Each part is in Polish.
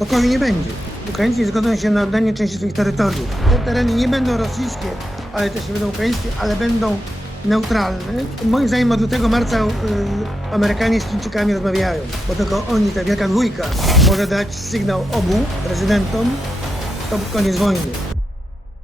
Pokoju nie będzie. Ukraińcy zgodzą się na oddanie części swoich terytoriów. Te tereny nie będą rosyjskie, ale też nie będą ukraińskie, ale będą neutralne. Moim zdaniem od lutego marca y, Amerykanie z Chińczykami rozmawiają, bo tylko oni, ta wielka dwójka, może dać sygnał obu prezydentom, to koniec wojny.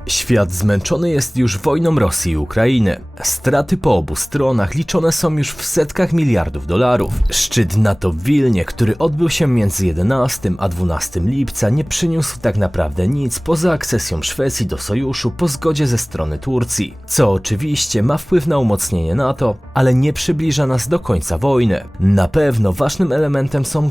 Świat zmęczony jest już wojną Rosji i Ukrainy. Straty po obu stronach liczone są już w setkach miliardów dolarów. Szczyt NATO w Wilnie, który odbył się między 11 a 12 lipca, nie przyniósł tak naprawdę nic poza akcesją Szwecji do sojuszu po zgodzie ze strony Turcji, co oczywiście ma wpływ na umocnienie NATO, ale nie przybliża nas do końca wojny. Na pewno ważnym elementem są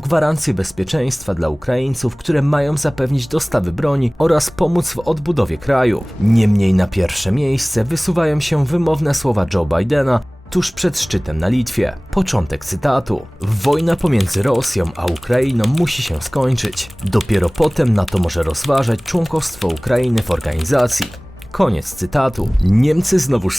gwarancje bezpieczeństwa dla Ukraińców, które mają zapewnić dostawy broni oraz pomóc w odbudowie kraju. Niemniej na pierwsze miejsce wysuwają się wymowne słowa Joe Bidena tuż przed szczytem na Litwie. Początek cytatu. Wojna pomiędzy Rosją a Ukrainą musi się skończyć. Dopiero potem NATO może rozważać członkostwo Ukrainy w organizacji. Koniec cytatu. Niemcy znowuż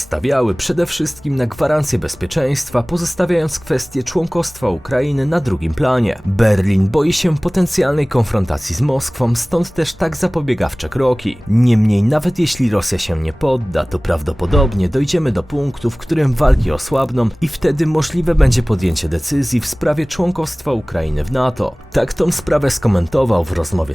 stawiały przede wszystkim na gwarancję bezpieczeństwa, pozostawiając kwestię członkostwa Ukrainy na drugim planie. Berlin boi się potencjalnej konfrontacji z Moskwą, stąd też tak zapobiegawcze kroki. Niemniej, nawet jeśli Rosja się nie podda, to prawdopodobnie dojdziemy do punktu, w którym walki osłabną i wtedy możliwe będzie podjęcie decyzji w sprawie członkostwa Ukrainy w NATO. Tak tą sprawę skomentował w rozmowie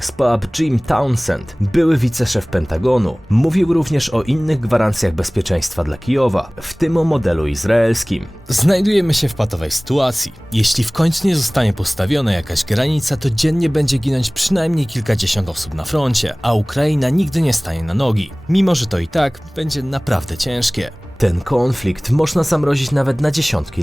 z PUB Jim Townsend, były wiceszef Pentagonu. Mówił również o innych gwarancjach bezpieczeństwa dla Kijowa, w tym o modelu izraelskim. Znajdujemy się w patowej sytuacji. Jeśli w końcu nie zostanie postawiona jakaś granica, to dziennie będzie ginąć przynajmniej kilkadziesiąt osób na froncie, a Ukraina nigdy nie stanie na nogi, mimo że to i tak będzie naprawdę ciężkie. Ten konflikt można zamrozić nawet na dziesiątki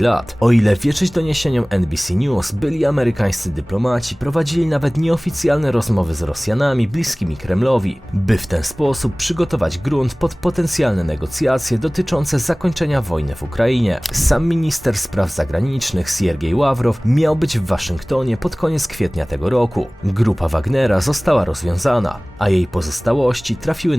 lat. O ile wierzyć doniesieniom NBC News, byli amerykańscy dyplomaci prowadzili nawet nieoficjalne rozmowy z Rosjanami bliskimi Kremlowi, by w ten sposób przygotować grunt pod potencjalne negocjacje dotyczące zakończenia wojny w Ukrainie. Sam minister spraw zagranicznych Siergiej Ławrow miał być w Waszyngtonie pod koniec kwietnia tego roku. Grupa Wagnera została rozwiązana, a jej pozostałości trafiły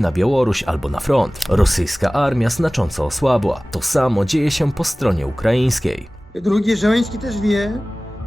na Białoruś albo na front. Rosyjska armia znacząco osłabła. To samo dzieje się po stronie ukraińskiej. Drugie, Żeleński też wie,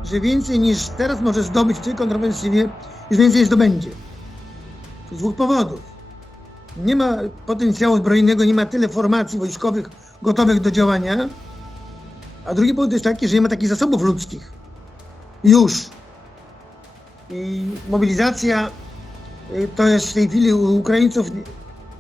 że więcej niż teraz może zdobyć w tej kontrofensywie, już więcej zdobędzie. Z dwóch powodów. Nie ma potencjału zbrojnego, nie ma tyle formacji wojskowych gotowych do działania. A drugi powód jest taki, że nie ma takich zasobów ludzkich. Już. I mobilizacja y, to jest w tej chwili u Ukraińców w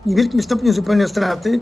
niewielkim stopniu zupełnie straty,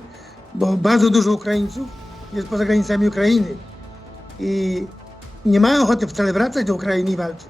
bo bardzo dużo Ukraińców jest poza granicami Ukrainy i nie mają ochoty wcale wracać do Ukrainy i walczyć.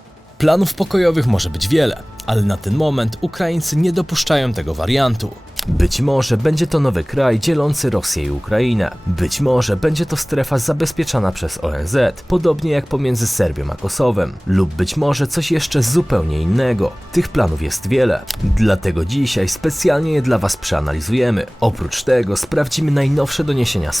Planów pokojowych może być wiele, ale na ten moment Ukraińcy nie dopuszczają tego wariantu. Być może będzie to nowy kraj dzielący Rosję i Ukrainę. Być może będzie to strefa zabezpieczana przez ONZ, podobnie jak pomiędzy Serbią a Kosowem. Lub być może coś jeszcze zupełnie innego. Tych planów jest wiele. Dlatego dzisiaj specjalnie je dla Was przeanalizujemy. Oprócz tego sprawdzimy najnowsze doniesienia z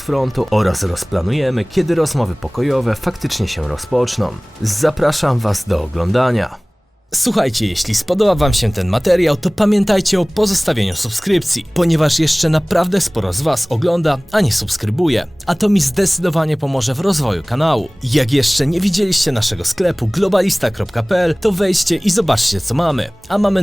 frontu oraz rozplanujemy, kiedy rozmowy pokojowe faktycznie się rozpoczną. Zapraszam Was do oglądania. Słuchajcie, jeśli spodoba Wam się ten materiał, to pamiętajcie o pozostawieniu subskrypcji, ponieważ jeszcze naprawdę sporo z Was ogląda, a nie subskrybuje, a to mi zdecydowanie pomoże w rozwoju kanału. Jak jeszcze nie widzieliście naszego sklepu globalista.pl, to wejdźcie i zobaczcie co mamy, a mamy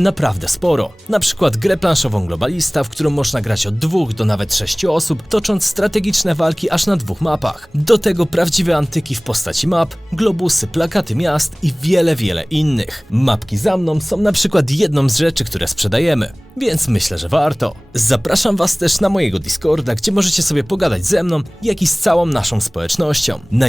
naprawdę sporo. Na przykład grę planszową Globalista, w którą można grać od dwóch do nawet sześciu osób, tocząc strategiczne walki aż na dwóch mapach. Do tego prawdziwe antyki w postaci map, globusy, plakaty miast i wiele, wiele innych. Mapki za mną są na przykład jedną z rzeczy, które sprzedajemy, więc myślę, że warto. Zapraszam Was też na mojego Discorda, gdzie możecie sobie pogadać ze mną, jak i z całą naszą społecznością. Na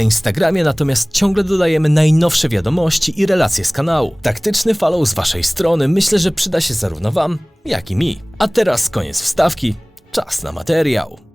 Instagramie natomiast ciągle dodajemy najnowsze wiadomości i relacje z kanału. Taktyczny follow z Waszej strony myślę, że przyda się zarówno Wam, jak i mi. A teraz koniec wstawki, czas na materiał.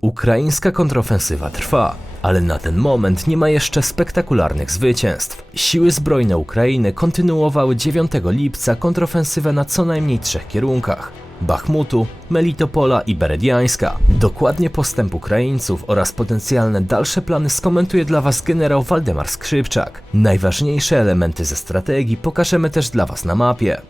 Ukraińska kontrofensywa trwa, ale na ten moment nie ma jeszcze spektakularnych zwycięstw. Siły zbrojne Ukrainy kontynuowały 9 lipca kontrofensywę na co najmniej trzech kierunkach. Bachmutu, Melitopola i Berediańska. Dokładnie postęp Ukraińców oraz potencjalne dalsze plany skomentuje dla Was generał Waldemar Skrzypczak. Najważniejsze elementy ze strategii pokażemy też dla Was na mapie.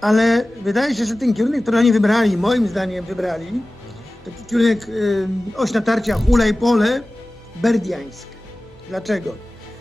Ale wydaje się, że ten kierunek, który oni wybrali, moim zdaniem wybrali, kierunek oś natarcia Hula i Pole, Berdiańsk. Dlaczego?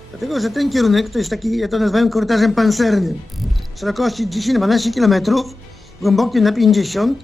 Dlatego, że ten kierunek to jest taki, ja to nazwałem korytarzem pancernym. Szerokości 10-12 km, głębokim na 50,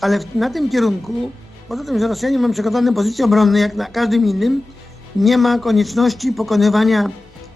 ale w, na tym kierunku, poza tym, że Rosjanie mają przygotowane pozycje obronne, jak na każdym innym, nie ma konieczności pokonywania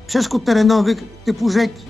przeszkód terenowych typu rzeki.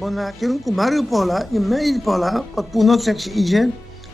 Bo na kierunku Mariupola i Melipola, od północy jak się idzie,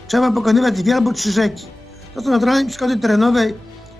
trzeba pokonywać dwie albo trzy rzeki. To są naturalne przeszkody terenowe,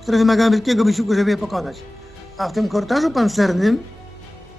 które wymagają wielkiego wysiłku, żeby je pokonać. A w tym korytarzu pancernym,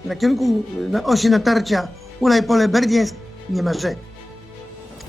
na kierunku, na osi natarcia Ulaj-Pole Berdiańsk, nie ma rzek.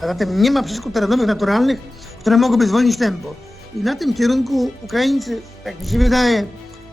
A zatem nie ma przeszkód terenowych naturalnych, które mogłyby zwolnić tempo. I na tym kierunku Ukraińcy, tak mi się wydaje,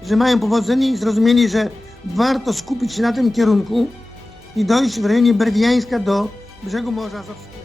że mają powodzenie i zrozumieli, że warto skupić się na tym kierunku i dojść w rejonie Berdiańska do brzegu Morza Azowskiego.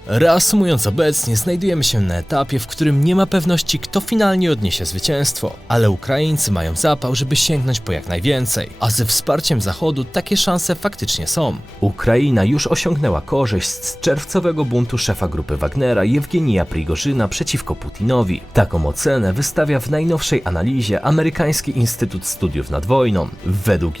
Reasumując obecnie, znajdujemy się na etapie, w którym nie ma pewności, kto finalnie odniesie zwycięstwo, ale Ukraińcy mają zapał, żeby sięgnąć po jak najwięcej, a ze wsparciem Zachodu takie szanse faktycznie są. Ukraina już osiągnęła korzyść z czerwcowego buntu szefa grupy Wagnera Jewgenija Prigorzyna przeciwko Putinowi. Taką ocenę wystawia w najnowszej analizie Amerykański Instytut Studiów nad Wojną. Według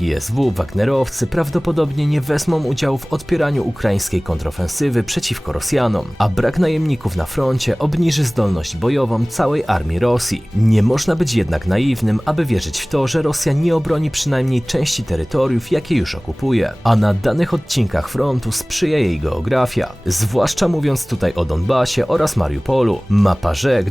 ISW Wagnerowcy prawdopodobnie nie wezmą udziału w odpieraniu ukraińskiej kontrofensywy przeciwko Rosjanom, a brak najemników na froncie obniży zdolność bojową całej armii Rosji. Nie można być jednak naiwnym, aby wierzyć w to, że Rosja nie obroni przynajmniej części terytoriów, jakie już okupuje, a na danych odcinkach frontu sprzyja jej geografia, zwłaszcza mówiąc tutaj o Donbasie oraz Mariupolu. Mapa rzek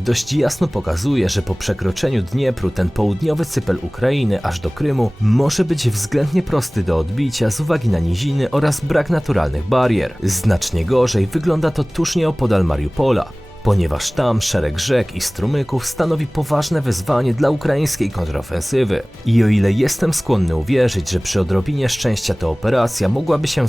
dość jasno pokazuje, że po przekroczeniu Dniepru ten południowy cypel Ukrainy aż do Krymu może być względnie prosty do odbicia z uwagi na niziny oraz brak naturalnych barier. Znacznie gorzej wygląda to tuż nieopodal Mariupola, ponieważ tam szereg rzek i strumyków stanowi poważne wyzwanie dla ukraińskiej kontrofensywy. I o ile jestem skłonny uwierzyć, że przy odrobinie szczęścia ta operacja mogłaby się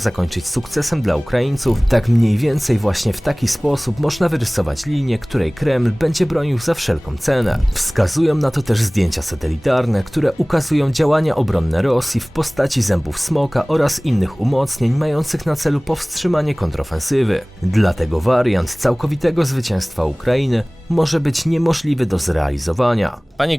zakończyć sukcesem dla Ukraińców, tak mniej więcej właśnie w taki sposób można wyrysować linię, której Kreml będzie bronił za wszelką cenę. Wskazują na to też zdjęcia satelitarne, które ukazują działania obronne Rosji w postaci zębów smoka oraz innych umocnień mających na celu powstrzymanie kontrofensywy. Dlatego wariant całkowitego zwycięstwa Ukrainy może być niemożliwy do zrealizowania. Panie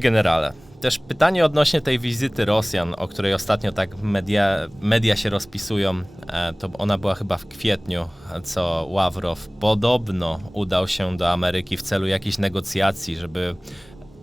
generale, też pytanie odnośnie tej wizyty Rosjan, o której ostatnio tak media, media się rozpisują, e, to ona była chyba w kwietniu, co Ławrow podobno udał się do Ameryki w celu jakichś negocjacji, żeby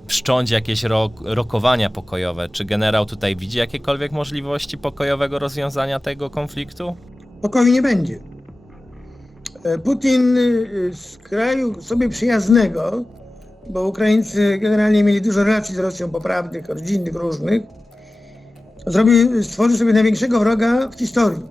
wszcząć jakieś rok, rokowania pokojowe. Czy generał tutaj widzi jakiekolwiek możliwości pokojowego rozwiązania tego konfliktu? Pokoju nie będzie. E, Putin y, z kraju sobie przyjaznego, bo Ukraińcy generalnie mieli dużo relacji z Rosją poprawnych, rodzinnych, różnych, zrobił, stworzył sobie największego wroga w historii.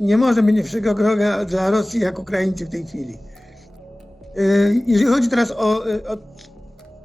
Nie może być większego wroga dla Rosji jak Ukraińcy w tej chwili. Y, Jeżeli chodzi teraz o, y, o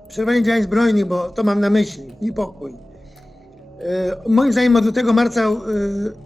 przerwanie działań zbrojnych, bo to mam na myśli, i pokój. Y, Moim zdaniem od lutego marca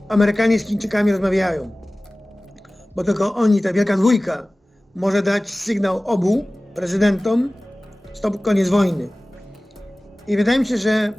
Amerykanie z Chińczykami rozmawiają bo tylko oni, ta wielka dwójka, może dać sygnał obu prezydentom, stop, koniec wojny. I wydaje mi się, że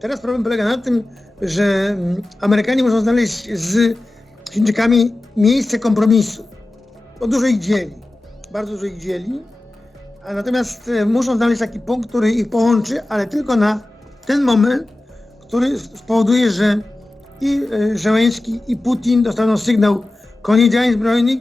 teraz problem polega na tym, że Amerykanie muszą znaleźć z Chińczykami miejsce kompromisu, bo dużo ich dzieli, bardzo dużo ich dzieli, a natomiast e, muszą znaleźć taki punkt, który ich połączy, ale tylko na ten moment, który spowoduje, że i e, Żeleński i Putin dostaną sygnał działań zbrojnych,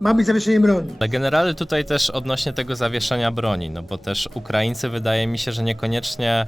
ma być zawieszenie broni. Ale generale tutaj też odnośnie tego zawieszenia broni, no bo też Ukraińcy wydaje mi się, że niekoniecznie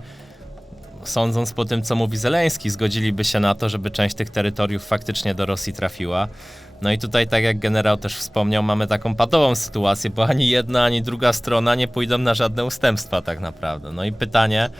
sądząc po tym, co mówi Zeleński, zgodziliby się na to, żeby część tych terytoriów faktycznie do Rosji trafiła. No i tutaj, tak jak generał też wspomniał, mamy taką patową sytuację, bo ani jedna, ani druga strona nie pójdą na żadne ustępstwa tak naprawdę. No i pytanie,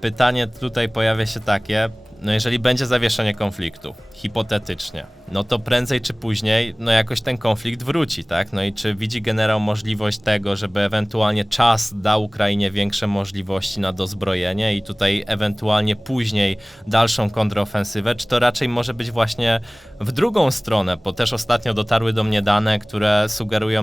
pytanie tutaj pojawia się takie, no jeżeli będzie zawieszenie konfliktu, hipotetycznie, no to prędzej czy później, no jakoś ten konflikt wróci, tak? No i czy widzi generał możliwość tego, żeby ewentualnie czas dał Ukrainie większe możliwości na dozbrojenie i tutaj ewentualnie później dalszą kontrofensywę, czy to raczej może być właśnie w drugą stronę, bo też ostatnio dotarły do mnie dane, które sugerują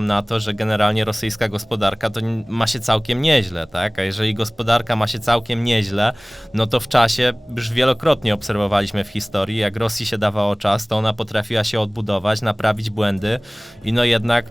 na to, że generalnie rosyjska gospodarka to ma się całkiem nieźle, tak? A jeżeli gospodarka ma się całkiem nieźle, no to w czasie już wielokrotnie obserwowaliśmy w historii, jak Rosji się dawało czas, to ona potrafiła się odbudować, naprawić błędy i no jednak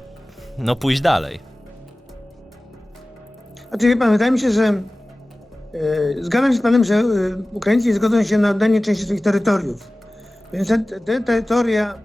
no pójść dalej. Znaczy, wie pan, wydaje mi się, że E, Zgadzam się z panem, że e, Ukraińcy nie zgodzą się na oddanie części swoich terytoriów. Więc te, te terytoria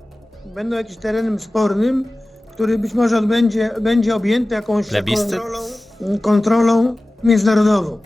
będą jakimś terenem spornym, który być może odbędzie, będzie objęty jakąś kontrolą, kontrolą międzynarodową.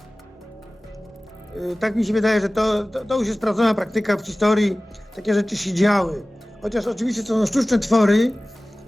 Y, Tak mi się wydaje, że to, to, to już jest sprawdzona praktyka w historii. Takie rzeczy się działy. Chociaż oczywiście są sztuczne twory,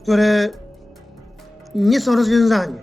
które nie są rozwiązaniem.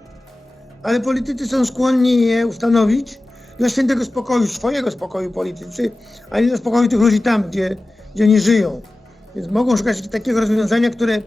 Ale politycy są skłonni je ustanowić dla świętego spokoju, swojego spokoju politycy, a nie dla spokoju tych ludzi tam, gdzie, gdzie oni żyją. Więc mogą szukać takiego rozwiązania, które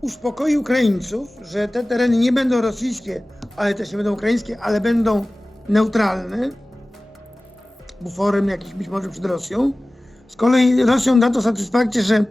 uspokoi Ukraińców, że te tereny nie będą rosyjskie, ale też nie będą ukraińskie, ale będą neutralne, buforem jakiś być może przed Rosją. Z kolei Rosją da to satysfakcję, że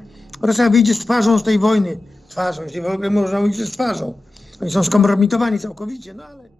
Rosja wyjdzie z twarzą z tej wojny. Twarzą, jeśli w ogóle można że z twarzą. Oni są skompromitowani całkowicie, no ale...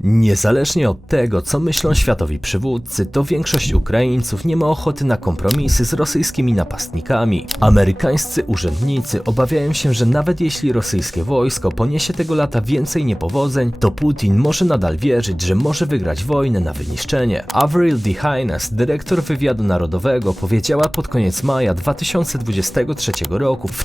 Niezależnie od tego, co myślą światowi przywódcy, to większość Ukraińców nie ma ochoty na kompromisy z rosyjskimi napastnikami. Amerykańscy urzędnicy obawiają się, że nawet jeśli rosyjskie wojsko poniesie tego lata więcej niepowodzeń, to Putin może nadal wierzyć, że może wygrać wojnę na wyniszczenie. Avril Dehaenes, dyrektor wywiadu narodowego, powiedziała pod koniec maja 2023 roku w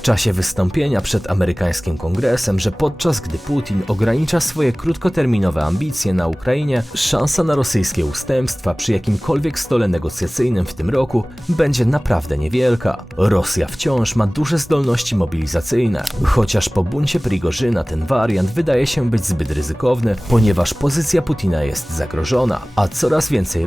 czasie wystąpienia przed amerykańskim kongresem, że podczas gdy Putin ogranicza swoje krótkoterminowe ambicje na Ukrainie, szansa na rosyjskie ustępstwa przy jakimkolwiek stole negocjacyjnym w tym roku będzie naprawdę niewielka. Rosja wciąż ma duże zdolności mobilizacyjne, chociaż po buncie Prigorzyna ten wariant wydaje się być zbyt ryzykowny, ponieważ pozycja Putina jest zagrożona, a coraz więcej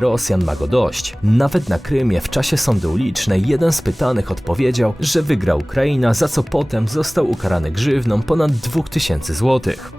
Rosjan ma go dość. Nawet na Krymie w czasie sądy ulicznej jeden z pytanych odpowiedział, że wygra Ukraina, za co potem został ukarany grzywną ponad 2000 złotych.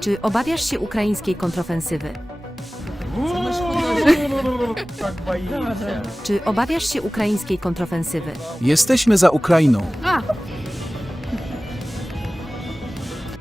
Czy obawiasz się ukraińskiej kontrofensywy? Czy obawiasz się ukraińskiej kontrofensywy? Jesteśmy za Ukrainą.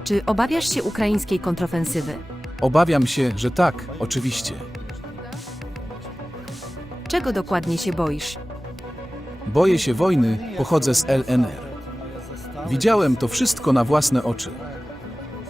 Czy obawiasz się ukraińskiej kontrofensywy? Obawiam się, że tak, oczywiście. Czego dokładnie się boisz? Boję się wojny, pochodzę z LNR. Widziałem to wszystko na własne oczy.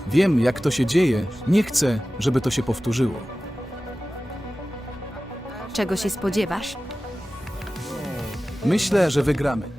Wiem, jak to się dzieje, nie chcę, żeby to się powtórzyło. Czego się spodziewasz? Myślę, że wygramy.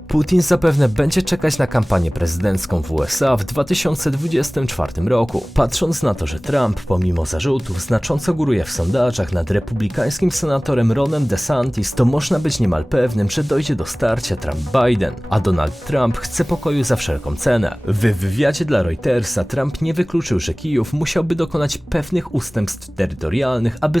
Putin zapewne będzie czekać na kampanię prezydencką w USA w 2024 roku. Patrząc na to, że Trump, pomimo zarzutów, znacząco góruje w sondażach nad republikańskim senatorem Ronem DeSantis, to można być niemal pewnym, że dojdzie do starcia Trump-Biden, a Donald Trump chce pokoju za wszelką cenę. W wywiadzie dla Reutersa Trump nie wykluczył, że Kijów musiałby dokonać pewnych ustępstw terytorialnych, aby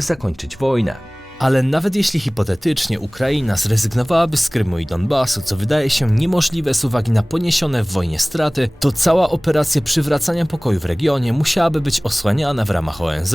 zakończyć wojnę. Ale nawet jeśli hipotetycznie Ukraina zrezygnowałaby z Krymu i Donbasu, co wydaje się niemożliwe z uwagi na poniesione w wojnie straty, to cała operacja przywracania pokoju w regionie musiałaby być osłaniana w ramach ONZ.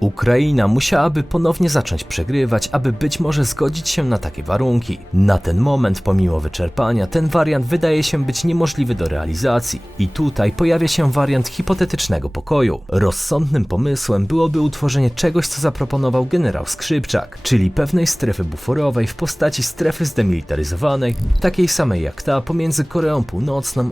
Ukraina musiałaby ponownie zacząć przegrywać, aby być może zgodzić się na takie warunki. Na ten moment, pomimo wyczerpania, ten wariant wydaje się być niemożliwy do realizacji. I tutaj pojawia się wariant hipotetycznego pokoju. Rozsądnym pomysłem byłoby utworzenie czegoś, co zaproponował generał Skrzypczak, czyli pewnej strefy buforowej w postaci strefy zdemilitaryzowanej, takiej samej jak ta pomiędzy Koreą Północną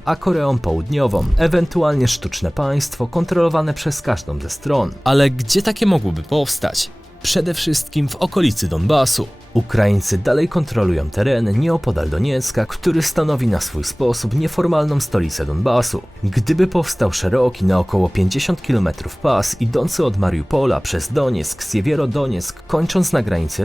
a Koreą Południową, ewentualnie sztuczne państwo kontrolowane przez każdą ze stron. Ale gdzie takie mogłyby powstać? Przede wszystkim w okolicy Donbasu. Ukraińcy dalej kontrolują tereny nieopodal Doniecka, który stanowi na swój sposób nieformalną stolicę Donbasu. Gdyby powstał szeroki na około 50 km pas idący od Mariupola przez Donieck, Siewierodoniec, kończąc na granicy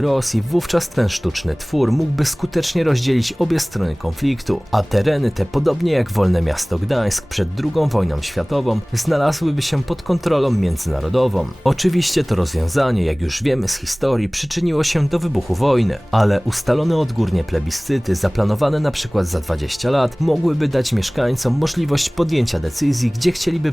Rosji, wówczas ten sztuczny twór mógłby skutecznie rozdzielić obie strony konfliktu, a tereny te, podobnie jak wolne miasto Gdańsk przed II wojną światową, znalazłyby się pod kontrolą międzynarodową. Oczywiście to rozwiązanie, jak już wiemy z historii, przyczyniło się do wybuchu wojny, ale ustalone odgórnie plebiscyty, zaplanowane na przykład za 20 lat, mogłyby dać mieszkańcom możliwość podjęcia decyzji, gdzie chcieliby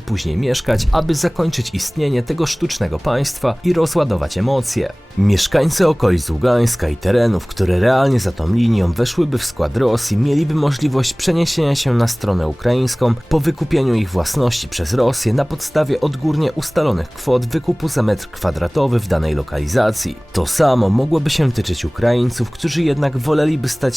później mieszkać, aby zakończyć istnienie tego sztucznego państwa i rozładować emocje. Mieszkańcy okolic Ługańska i terenów, które realnie za tą linią weszłyby w skład Rosji, mieliby możliwość przeniesienia się na stronę ukraińską po wykupieniu ich własności przez Rosję na podstawie odgórnie ustalonych kwot wykupu za metr kwadratowy w danej lokalizacji. To samo mogłoby się tyczyć Ukraińców, którzy jednak woleliby stać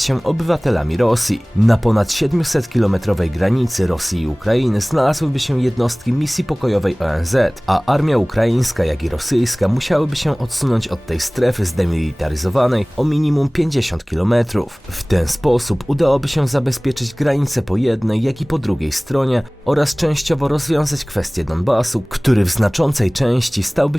się obywatelami Rosji. Na ponad 700-kilometrowej granicy Rosji i Ukrainy znalazłyby się jednostki misji pokojowej ONZ, a armia ukraińska, jak i rosyjska musiałyby się odsunąć od tej strefy zdemilitaryzowanej o minimum 50 kilometrów. W ten sposób udałoby się zabezpieczyć granice po jednej, jak i po drugiej stronie oraz częściowo rozwiązać kwestię Donbasu, który w znaczącej części stałby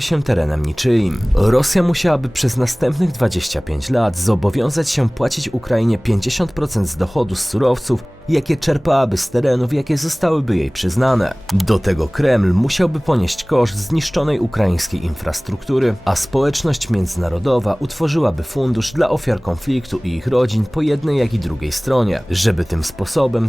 się terenem niczyim. Rosja musiałaby przez następnych 25 lat zobowiązać się płacić Ukrainie 50% z dochodu z surowców, jakie czerpałaby z terenów, jakie zostałyby jej przyznane. Do tego Kreml musiałby ponieść koszt zniszczonej ukraińskiej infrastruktury, a społeczność międzynarodowa utworzyłaby fundusz dla ofiar konfliktu i ich rodzin po jednej jak i drugiej stronie, żeby tym sposobem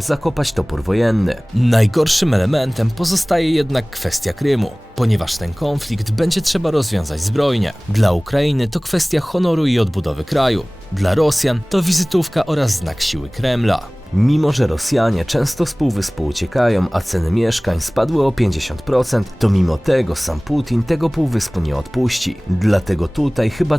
zakopać topór wojenny. Najgorszym elementem pozostaje jednak kwestia Krymu, ponieważ ten konflikt będzie trzeba rozwiązać zbrojnie. Dla Ukrainy to kwestia honoru i odbudowy kraju. Dla Rosjan to wizytówka oraz znak siły Kremla. Mimo, że Rosjanie często z półwyspu uciekają, a ceny mieszkań spadły o 50%, to mimo tego sam Putin tego półwyspu nie odpuści. Dlatego tutaj chyba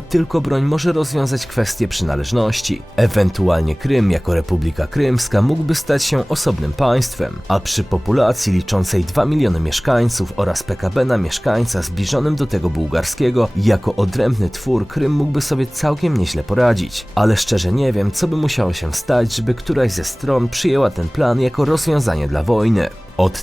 tylko broń może rozwiązać kwestię przynależności. Ewentualnie Krym jako Republika Krymska mógłby stać się osobnym państwem, a przy populacji liczącej 2 miliony mieszkańców oraz PKB na mieszkańca zbliżonym do tego bułgarskiego, jako odrębny twór Krym mógłby sobie całkiem nieźle poradzić. Ale szczerze nie wiem, co by musiało się stać, żeby któraś ze stron przyjęła ten plan jako rozwiązanie dla wojny. Od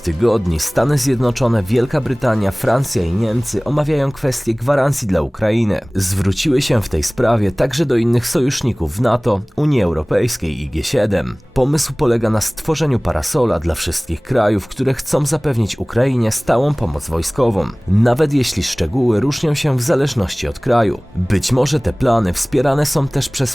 tygodni Stany Zjednoczone, Wielka Brytania, Francja i Niemcy omawiają kwestię gwarancji dla Ukrainy. Zwróciły się w tej sprawie także do innych sojuszników w NATO, Unii Europejskiej i G7. Pomysł polega na stworzeniu parasola dla wszystkich krajów, które chcą zapewnić Ukrainie stałą pomoc wojskową, nawet jeśli szczegóły różnią się w zależności od kraju. Być może te plany wspierane są też przez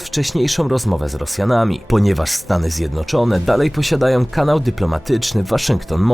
wcześniejszą rozmowę z Rosjanami, ponieważ Stany Zjednoczone dalej posiadają kanał dyplomatyczny Waszyngton-Moskwa.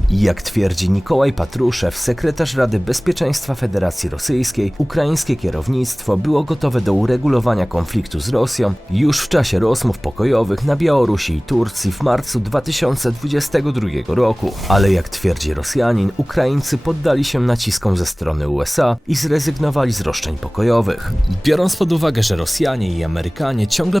I Jak twierdzi Nikołaj Patruszew, sekretarz Rady Bezpieczeństwa Federacji Rosyjskiej, ukraińskie kierownictwo było gotowe do uregulowania konfliktu z Rosją już w czasie rozmów pokojowych na Białorusi i Turcji w marcu 2022 roku. Ale jak twierdzi Rosjanin, Ukraińcy poddali się naciskom ze strony USA i zrezygnowali z roszczeń pokojowych. Biorąc pod uwagę, że Rosjanie i Amerykanie ciągle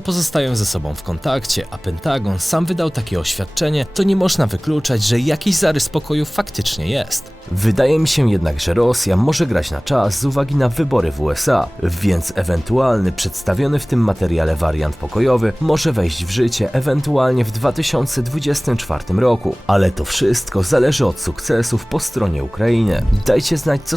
pozostają ze sobą w kontakcie, a Pentagon sam wydał takie oświadczenie, to nie można wykluczać, że jakiś zarys pokoju faktycznie jest. Wydaje mi się jednak, że Rosja może grać na czas z uwagi na wybory w USA, więc ewentualny przedstawiony w tym materiale wariant pokojowy może wejść w życie ewentualnie w 2024 roku. Ale to wszystko zależy od sukcesów po stronie Ukrainy. Dajcie znać, co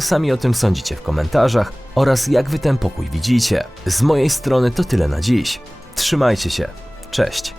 sami o tym sądzicie w komentarzach oraz jak wy ten pokój widzicie. Z mojej strony to tyle na dziś. Trzymajcie się. Cześć.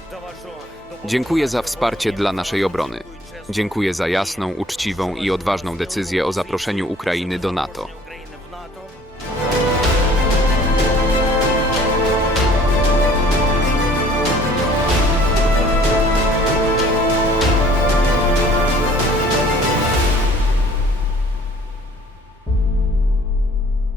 Dziękuję za wsparcie dla naszej obrony. Dziękuję za jasną, uczciwą i odważną decyzję o zaproszeniu Ukrainy do NATO.